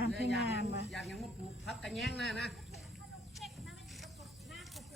ามให้งามอะอยากยังมาปลูกพักกระแยงหน้านะ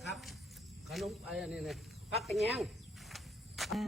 ครับขนมไอ้อันนี้เลยพักกระแยง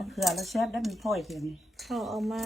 เผื่อแล้วแซ่บได้มันพ่อยเพียงนี้เขาเอามา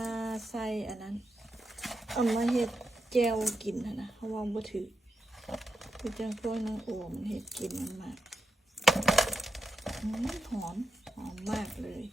ใส่อันนั้น เอามาเฮ็ดแจวกินนะนะเขาว่าบ่ถือคือจังพวกนางโอมเฮ็ดกินมันมากอืมหอมหอมมากเลย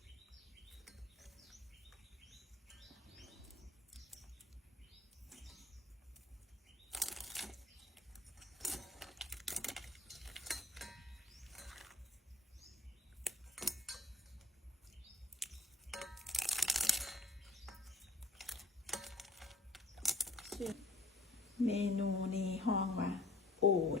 เมนูนี้ห้องว่าโอด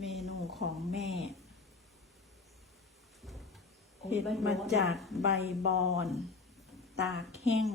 เมนูของแม่เห็ดมาจากใบบอน ตากแห้ง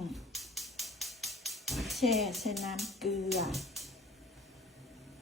แช่ใส่น้ำเกลือ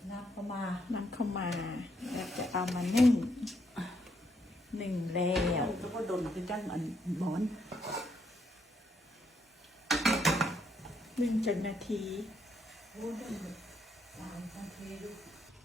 นับเข้ามา น้ำเข้ามา แล้วจะเอามานึ่งหนึ่งแล้วแล้วก็โดนเป็นจังอันหมอนหนึ่งจากนาที เ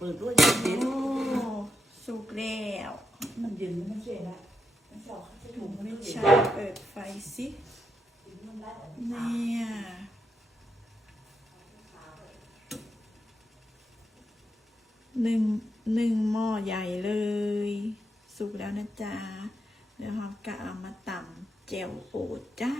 ปิดด้วยเย็นโอ้สุกแล้วมันเย็นมันเสียละมันสอกจะถูกมันไม่เย็นใช่เปิดไฟสิเนี่ยหนึ่งหนึ่งหม้อใหญ่เลย สุกแล้วนะจ๊ะเดี๋ยวเราก็เอามาตำแจ่วโอดจ้า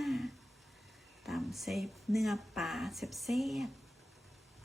ตำเซฟเนื้อปลาเซฟๆ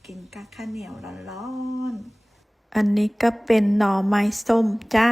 กินกับข้าวเหนียวร้อนๆอันนี้ก็เป็นหน่อไม้ส้มจ้า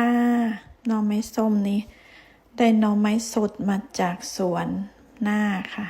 หน่อไม้ส้มนี้ ได้หน่อไม้สดมาจากสวนหน้าค่ะ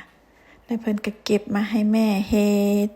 แล้วเพิ่นก็เก็บมาให้แม่เฮ็ด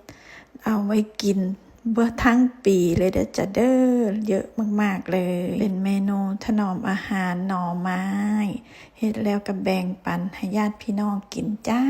เอาไว้กินเบื่อทั้งปีเลยเด้อจะเด้อเยอะมากๆเลย เป็นเมนูถนอมอาหารหน่อไม้ เฮ็ดแล้วก็แบ่งปันให้ญาติพี่น้องกินจ้า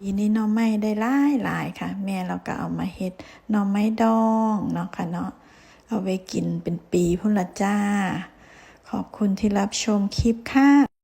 ปีนี้หน่อไม้ได้หลายหลายค่ะ แม่เราก็เอามาเฮ็ดหน่อไม้ดองเนาะค่ะเนาะเอาไว้กินเป็นปีพุ่นละจ้า ขอบคุณที่รับชมคลิปค่ะ